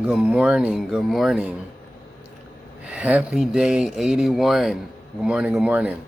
Good morning, good morning. Happy day 81. Good morning, good morning.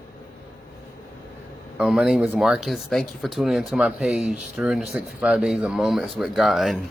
Um, my name is Marcus. Thank you for tuning into my page, 365 Days of Moments with God.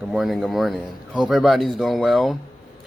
Good morning, good morning. Hope everybody's doing well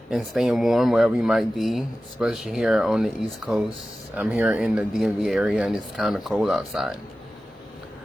and staying warm wherever you might be, especially here on the East Coast. I'm here in the DMV area and it's kind of cold outside.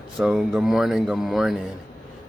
So, good morning, good morning.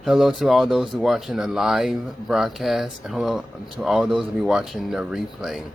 Hello to all those who are watching the live broadcast, hello to all those who be watching the replay.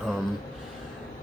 Um,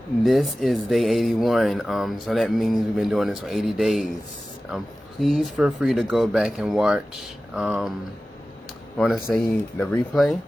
this is day 81, um, so that means we've been doing this for 80 days. Um, please feel free to go back and watch, um, I want to say the replay,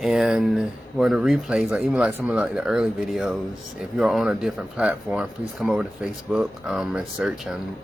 and well, the replays, or even like some of like the early videos, if you're on a different platform, please come over to Facebook um, and search and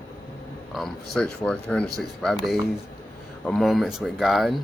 um, search for 365 days of moments with God.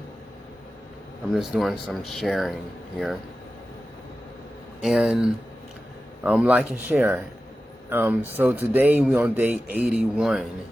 I'm just doing some sharing here. And um, like and share. Um, so today we on day 81.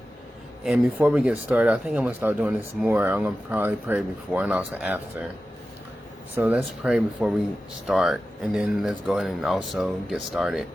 And before we get started, I think I'm going to start doing this more. I'm going to probably pray before and also after. So let's pray before we start. And then let's go ahead and also get started.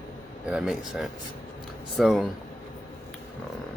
If that makes sense. So, um,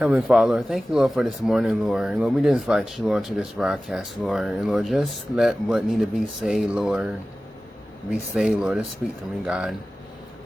Heavenly Father, thank you, Lord, for this morning, Lord. And Lord, we just invite you, Lord, to this broadcast, Lord. And Lord, just let what need to be said, Lord, be said, Lord. Just speak to me, God.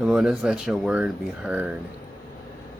And Lord, just let your word be heard.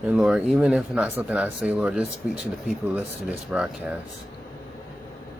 And Lord, even if not something I say, Lord, just speak to the people who listen to this broadcast.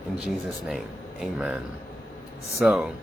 In Jesus' name, amen. So,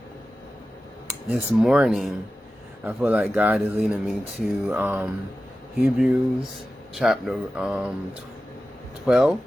this morning, I feel like God is leading me to um, Hebrews chapter um, 12,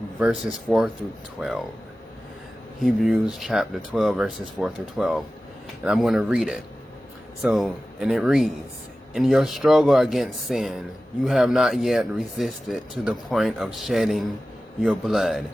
verses 4 through 12. Hebrews chapter 12, verses 4 through 12. And I'm going to read it. So, and it reads In your struggle against sin, you have not yet resisted to the point of shedding your blood.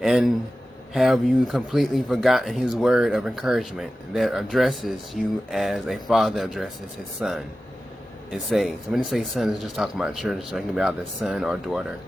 And have you completely forgotten his word of encouragement that addresses you as a father addresses his son? It says, when it says son, it's just talking about children, so it can be either son or daughter.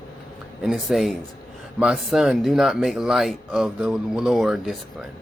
And it says, My son, do not make light of the Lord discipline.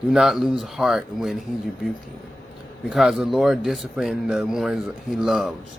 Do not lose heart when he rebukes you, because the Lord disciplines the ones he loves.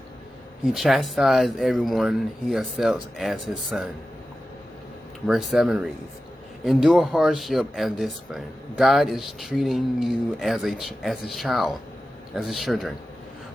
He chastises everyone he accepts as his son. Verse 7 reads, Endure hardship and discipline. God is treating you as a as his child, as his children.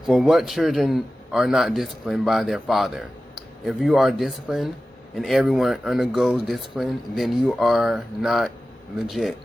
For what children are not disciplined by their father? If you are disciplined and everyone undergoes discipline, then you are not legit.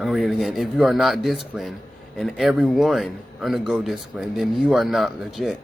I'm going to read it again. If you are not disciplined and everyone undergo discipline, then you are not legit,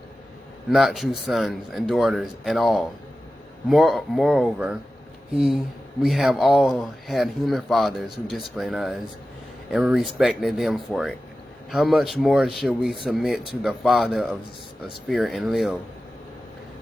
not true sons and daughters at all. More, moreover, he, we have all had human fathers who disciplined us, and we respected them for it. How much more should we submit to the Father of, of Spirit and live?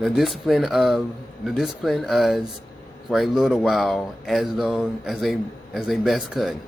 The discipline of the discipline us for a little while as though as they as they best could.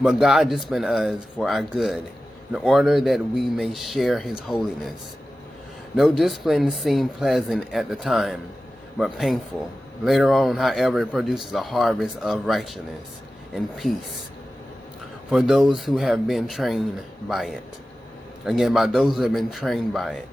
But God disciplined us for our good, in order that we may share his holiness. No discipline seemed pleasant at the time, but painful. Later on, however, it produces a harvest of righteousness and peace for those who have been trained by it. Again, by those who have been trained by it.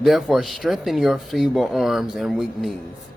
Therefore, strengthen your feeble arms and weak knees.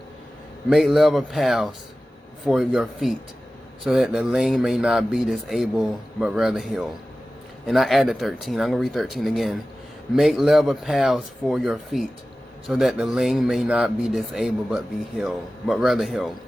Make leather paths for your feet, so that the lame may not be disabled, but rather heal. And I added 13. I'm going to read 13 again. Make leather paths for your feet, so that the lame may not be disabled, but be healed, but rather healed.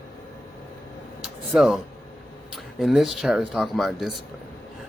So, in this chapter is talking about discipline.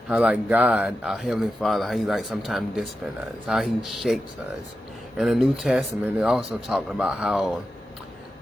How like God, our Heavenly Father, how He like sometimes discipline us, how He shapes us. In the New Testament, it also talking about how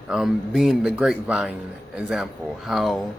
um, being the grapevine example, how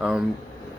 um,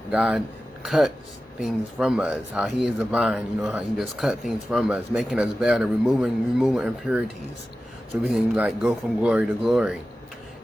God cuts things from us, how He is the vine, you know, how He just cut things from us, making us better, removing removing impurities, so we can like go from glory to glory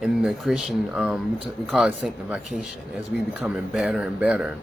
in the Christian, um, we call it sanctification, as we becoming better and better.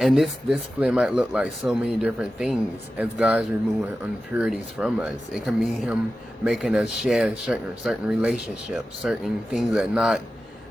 And this discipline might look like so many different things as God's removing impurities from us. It can be Him making us share certain certain relationships, certain things that not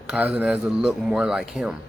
causing us to look more like Him.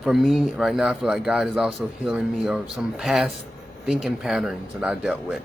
For me, right now, I feel like God is also healing me of some past thinking patterns that I dealt with.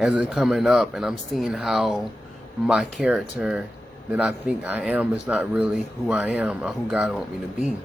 As it's coming up, and I'm seeing how my character that I think I am is not really who I am or who God wants me to be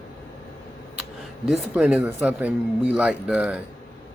discipline isn't something we like to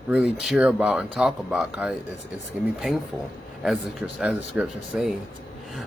really cheer about and talk about because it's, it's going to be painful, as the, as the scripture says.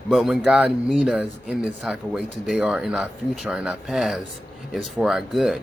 But when God meet us in this type of way today or in our future, in our past, it's for our good.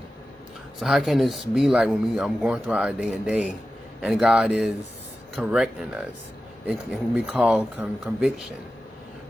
So how can this be like when we I'm going through our day and day and God is correcting us? It can be called con- conviction.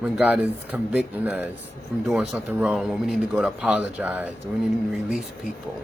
When God is convicting us from doing something wrong, when we need to go to apologize, when we need to release people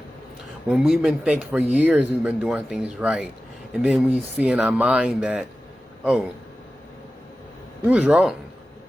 when we've been thinking for years we've been doing things right, and then we see in our mind that, oh, it was wrong.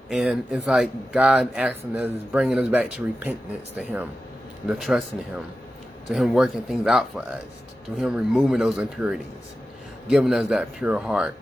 And it's like God asking us, bringing us back to repentance to Him, to trusting Him, to Him working things out for us, to Him removing those impurities, giving us that pure heart.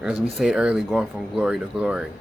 As we said earlier, going from glory to glory.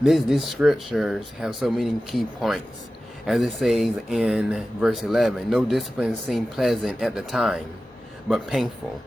These, these scriptures have so many key points as it says in verse 11, no discipline seemed pleasant at the time, but painful.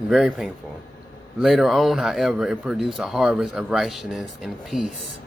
Very painful. Later on, however, it produced a harvest of righteousness and peace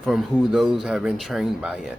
from who those have been trained by it.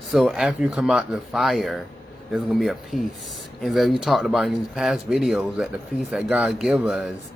So after you come out the fire, there's going to be a peace. And as we talked about in these past videos, that the peace that God give us,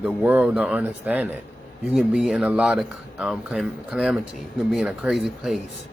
the world don't understand it. You can be in a lot of um, calamity. You can be in a crazy place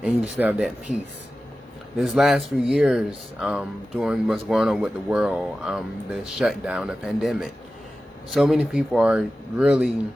and you can still have that peace. This last few years, um, during what's going on with the world, um, the shutdown, the pandemic, so many people are really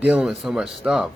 dealing with so much stuff,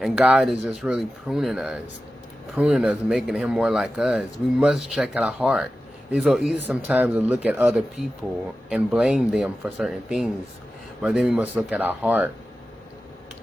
and God is just really pruning us, pruning us, making Him more like us. We must check our heart. It's so easy sometimes to look at other people and blame them for certain things, but then we must look at our heart.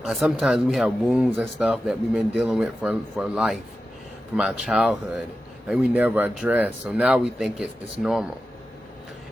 Uh, sometimes we have wounds and stuff that we've been dealing with for for life from our childhood that we never addressed. So now we think it's, it's normal.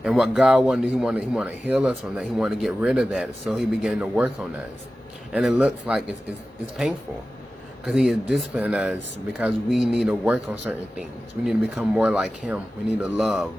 And what God wanted, He wanted, He wanted to heal us from that. He wanted to get rid of that. So He began to work on us. And it looks like it's, it's, it's painful because He is disciplining us because we need to work on certain things. We need to become more like Him. We need to love.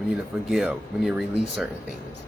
We need to forgive. We need to release certain things.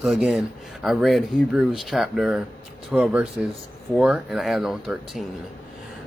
So again, I read Hebrews chapter 12 verses 4 and I added on 13.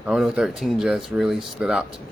I don't know, 13 just really stood out to me.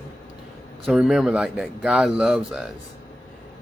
So remember like that God loves us.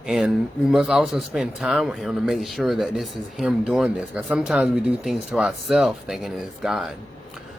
And we must also spend time with him to make sure that this is him doing this. Because sometimes we do things to ourselves thinking it's God.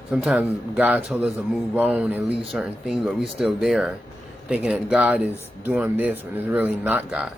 Sometimes God told us to move on and leave certain things, but we still there thinking that God is doing this when it's really not God.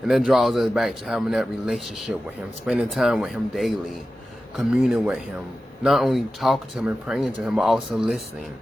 And that draws us back to having that relationship with him, spending time with him daily, communing with him, not only talking to him and praying to him, but also listening.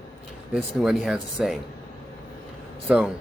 Listening what he has to say. So,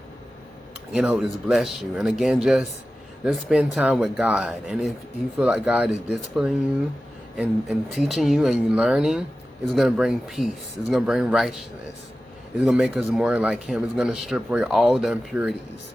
you know, just bless you. And again, just just spend time with God. And if you feel like God is disciplining you and, and teaching you and you learning, it's to bring peace. It's to bring righteousness. It's to make us more like Him. It's to strip away all the impurities.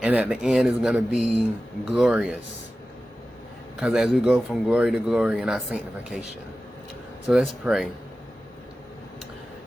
And at the end, it's to be glorious. Because as we go from glory to glory in our sanctification. So let's pray.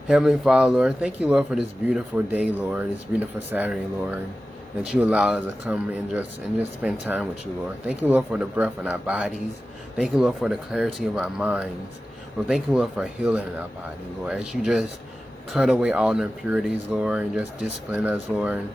Heavenly Father, Lord, thank you, Lord, for this beautiful day, Lord, this beautiful Saturday, Lord, that you allow us to come and just and just spend time with you, Lord. Thank you, Lord, for the breath in our bodies. Thank you, Lord, for the clarity of our minds. Lord, thank you, Lord, for healing in our body, Lord, as you just cut away all the impurities, Lord, and just discipline us, Lord,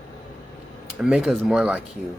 and make us more like you.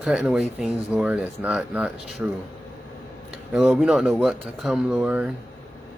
Cutting away things, Lord, that's not not true. And Lord, we don't know what to come, Lord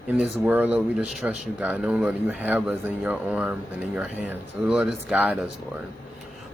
in this world, Lord, we just trust you, God, knowing, Lord, you have us in your arms and in your hands. So, Lord, just guide us, Lord.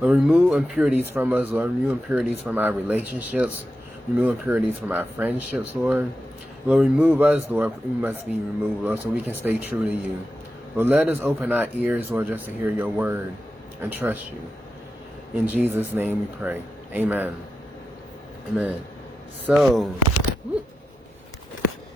Lord, remove impurities from us, Lord. Remove impurities from our relationships. Remove impurities from our friendships, Lord. Lord, remove us, Lord. We must be removed, Lord, so we can stay true to you. Lord, let us open our ears, Lord, just to hear your word and trust you. In Jesus' name we pray. Amen. Amen. So,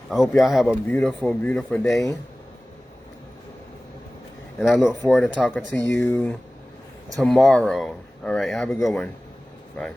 I hope y'all have a beautiful, beautiful day. And I look forward to talking to you tomorrow. All right. Have a good one. Bye.